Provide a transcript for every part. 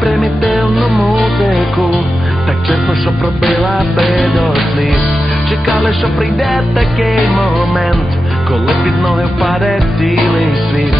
Примітивну музику Так чесно, що пробила би до сліз Чекали, що прийде такий момент Коли під ноги впаде цілий світ.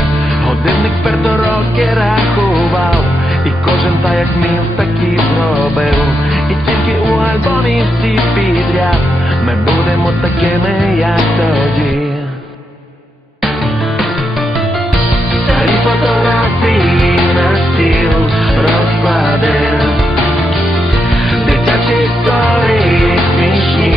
Годинник вперто роки рахував І кожен та як міг, так і зробив. І тільки у альбомі всі підряд Ми будемо такими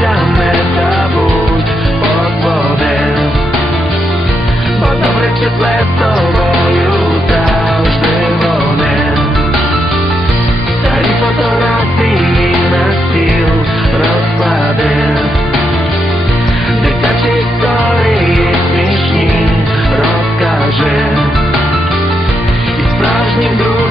тягне та будь поклонен, бо добре числе.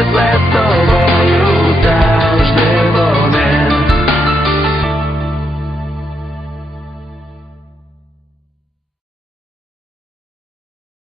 just let left